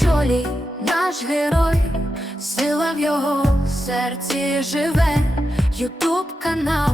чолі наш герой, сила в його серці живе, Ютуб канал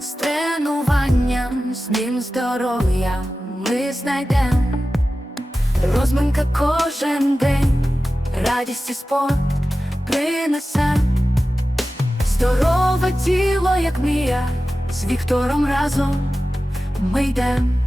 з тренуванням, з ним здоров'я ми знайдем. Розминка кожен день, радість і спорт принесе. Здорове тіло, як мрія, з Віктором разом ми йдем,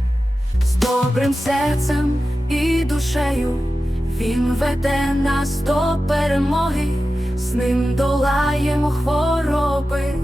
з добрим серцем і душею він веде нас до перемоги, з ним долаємо хвороби.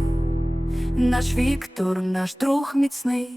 Наш Віктор, наш друг міцний.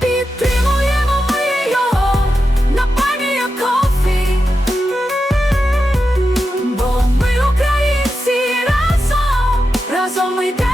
Підтримуємо ми його на пам'ять кофі. Бо ми українці разом, разом йдемо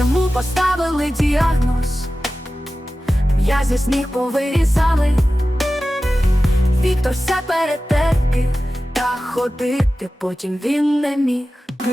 Йому поставили діагноз, м'язі з ніг повирізали. Віктор все перетерпів, та ходити потім він не міг.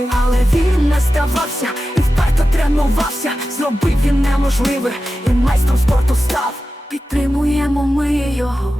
Але він не здавався і вперто тренувався. Зробив він неможливе і майстром спорту став. Підтримуємо ми його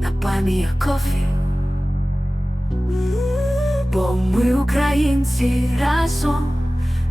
на пам'ять кофі. Бо ми українці разом,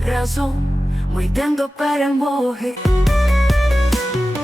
разом ми йдемо до перемоги.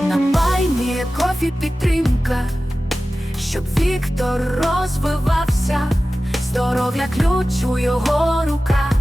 На майні кофі підтримка, щоб Віктор розвивався, здоров'я ключ у його руках,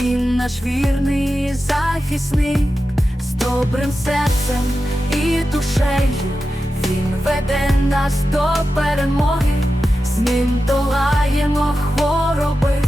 він наш вірний захисник, з добрим серцем і душею, він веде нас до перемоги, з ним долаємо хвороби.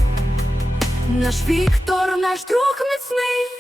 Наш Віктор, наш друг міцний.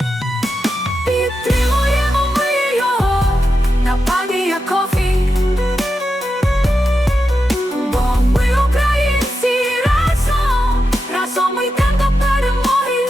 Підтримуємо ми його на пам'ять кофі. Бо ми українці разом, разом йдемо до перемоги.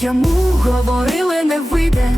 Йому говорили не вийде,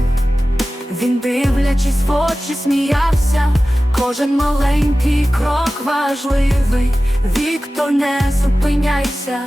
він дивлячись в очі сміявся. Кожен маленький крок важливий, Віктор не зупиняйся.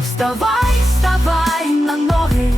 Вставай, вставай на ноги,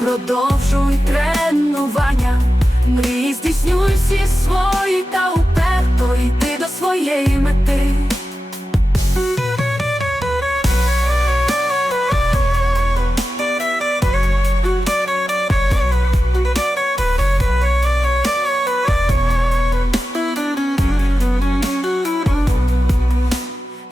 продовжуй тренування, мрії здійснюй всі свої та уперто йди до своєї мети.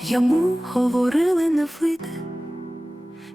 Йому говорили не вийде.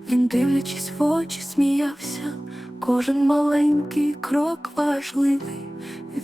Він, дивлячись в очі, сміявся, кожен маленький крок важливий,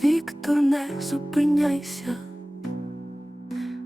Віктор, не зупиняйся.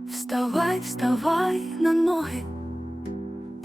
Вставай, вставай на ноги,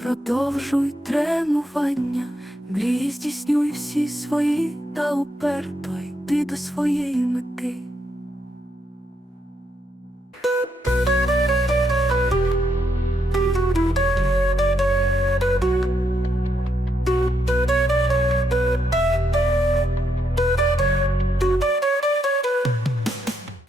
продовжуй тренування, мрії здійснюй всі свої та уперто йди до своєї мети.